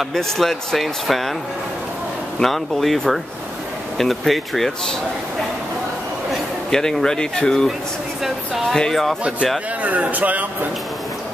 a misled Saints fan, non-believer in the Patriots, getting ready to pay off a debt.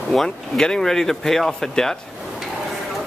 One, getting ready to pay off a debt.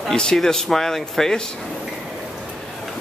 You see this smiling face?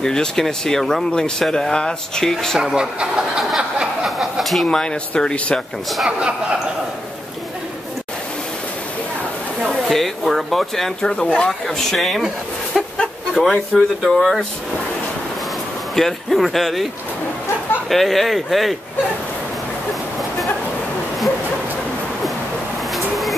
You're just going to see a rumbling set of ass cheeks in about T minus 30 seconds. Okay, we're about to enter the walk of shame. Going through the doors. Getting ready. Hey, hey, hey.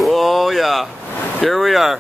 Oh, yeah. Here we are.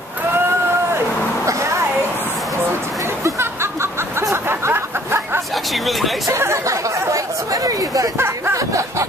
It's actually really nice. white sweater you got, Dave.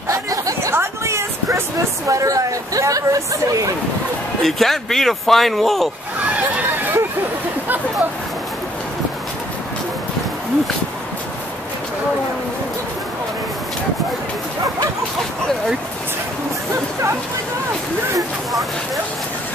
That is the ugliest Christmas sweater I have ever seen. You can't beat a fine wool.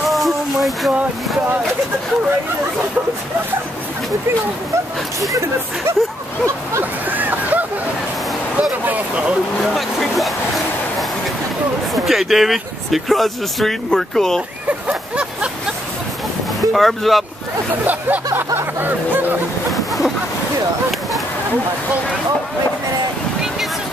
Oh my god, you guys. The parade is Let him off the hook. Okay, Davey, you cross the street and we're cool. Arms up.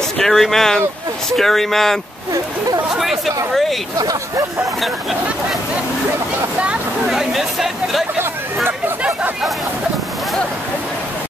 Scary man. Scary man. Is the parade?